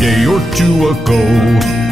Day or two ago,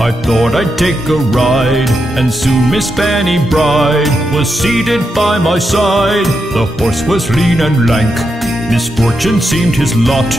I thought I'd take a ride, and soon Miss Fanny Bright was seated by my side. The horse was lean and lank, misfortune seemed his lot.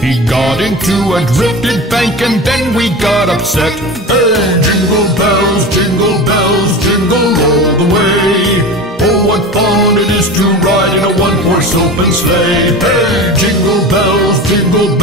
He got into a drifted bank, and then we got upset. Hey, jingle bells, jingle bells, jingle all the way. Oh, what fun it is to ride in a one-horse open sleigh. Hey, jingle bells, jingle bells,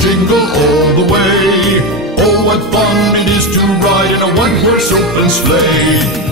jingle all the way. Oh, what fun it is to ride in a one-horse open sleigh.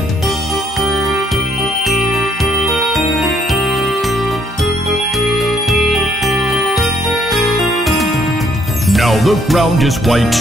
Now the ground is white.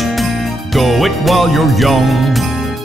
Go it while you're young.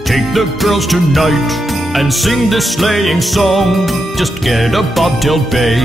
Take the girls tonight and sing this sleighing song. Just get a bobtailed bay,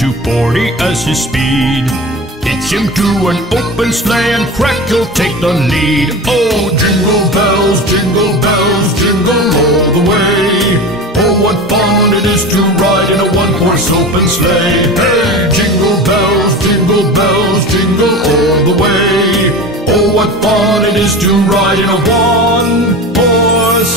240 as his speed. Hitch him to an open sleigh and crack, you'll take the lead. Oh, jingle bells, jingle bells, jingle all the way. Oh, what fun it is to ride in a one-horse open sleigh. Hey, jingle bells, jingle bells, jingle all the way. Oh, what fun it is to ride in a one-horse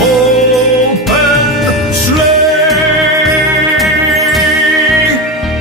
open sleigh.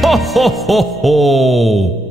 Ho, ho, ho, ho.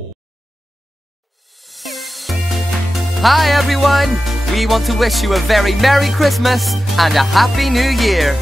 Hi everyone! We want to wish you a very Merry Christmas and a Happy New Year!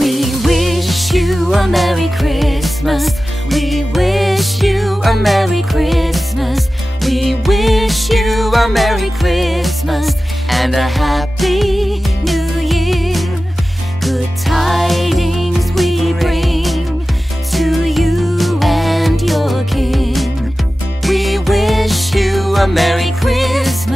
We wish you a Merry Christmas. We wish you a Merry Christmas. We wish you a Merry Christmas and a Happy New Year. Good tidings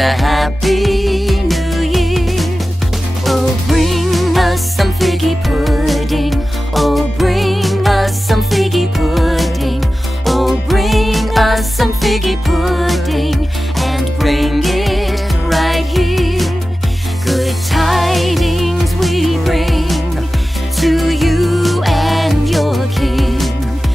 a Happy New Year. Oh, bring us some figgy pudding.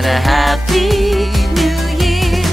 And a Happy New Year.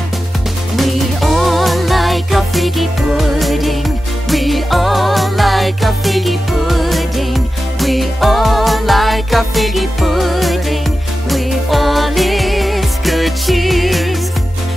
We all like a figgy pudding. We all like a figgy pudding. We all like a figgy pudding. With all its good cheers,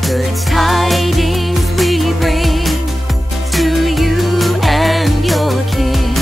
good tidings we bring to you and your kin.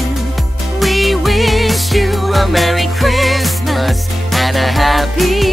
We wish you a Merry Christmas and a Happy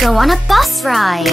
go on a bus ride.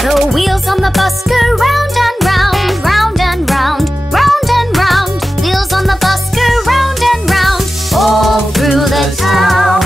The wheels on the bus go round and round, round and round, round and round. Wheels on the bus go round and round, all through the town.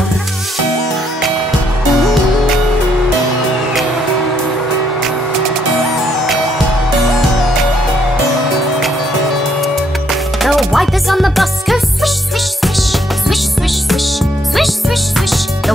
The wipers on the bus go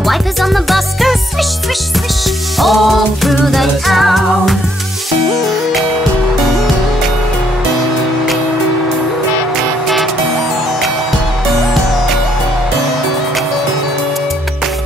wipers on the bus go swish, swish, swish, all through the town.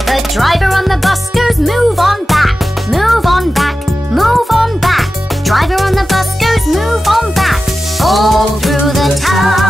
The driver on the bus goes move on back, move on back, move on back. Driver on the bus goes move on back, all through the town.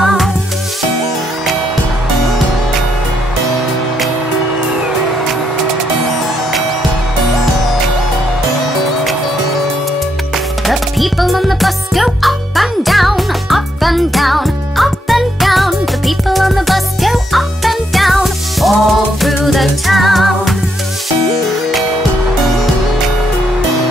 The bus go up and down, up and down,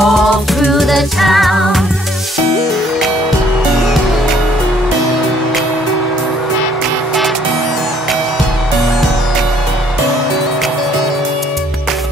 all through the town.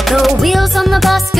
The wheels on the bus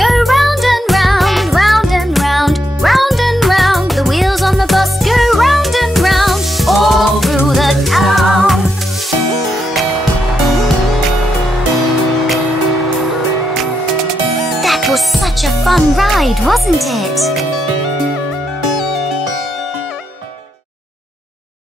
such a fun ride, wasn't it?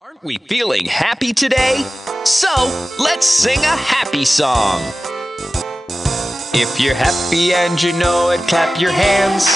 Aren't we feeling happy today? So, let's sing a happy song. If you're happy and you know it, clap your hands.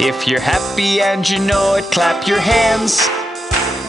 If you're happy and you know it, clap your hands.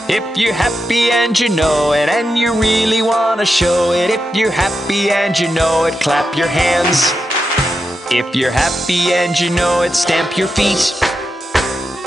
If you're happy and you know it, and you really want to show it, if you're happy and you know it, clap your hands. If you're happy and you know it, stamp your feet.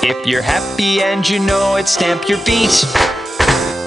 If you're happy and you know it, stamp your feet.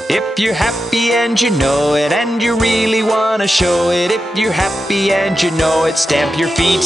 If you're happy and you know it, and you really want to show it, if you're happy and you know it, stamp your feet.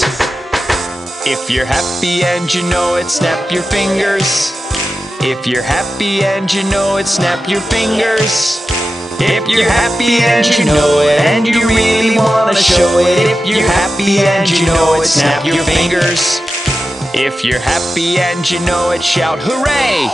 If you're happy and you know it, snap your fingers. If you're happy and you know it, snap your fingers. If you're happy and you know it, and you really want to show it, if you're happy and you know it, snap your fingers. If you're happy and you know it, shout hooray!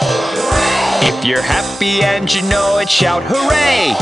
If you're happy and you know it, shout hooray!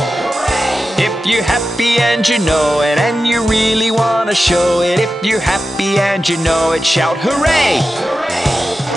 If you're happy and you know it, and you really want to show it, if you're happy and you know it, shout hooray!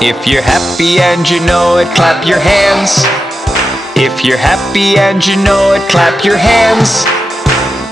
If you're happy and you know it, clap your hands. If you're happy and you know it, clap your hands.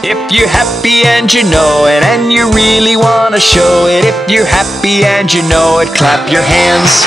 If you're happy and you know it, and you really want to show it, if you're happy and you know it, clap your hands.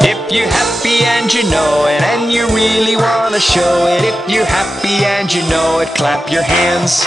If you're happy and you know it, and you really want to show it, if you're happy and you know it, clap your hands.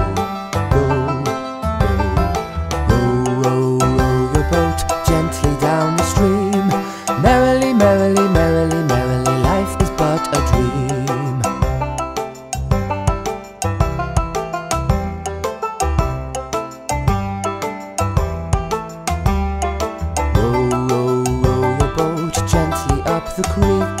Row, row, row your boat gently up the creek.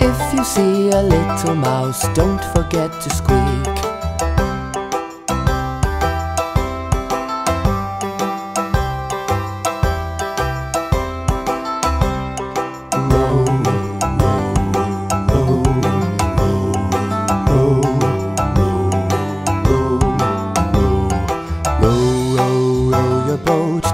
If you see a little mouse, don't forget to squeak.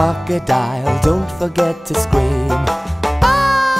Crocodile, don't forget to scream. Ah!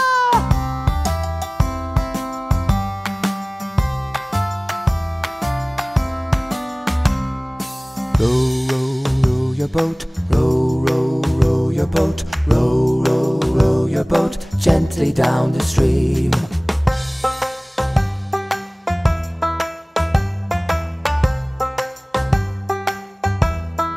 Row, row, row your boat, row, row, row your boat, row, row, row your boat gently down the stream.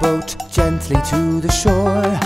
Boat gently to the shore.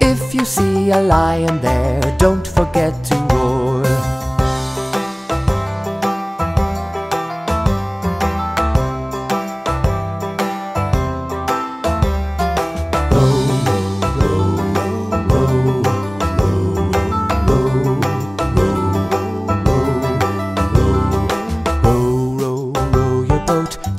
If you see a lion there, don't forget to roar.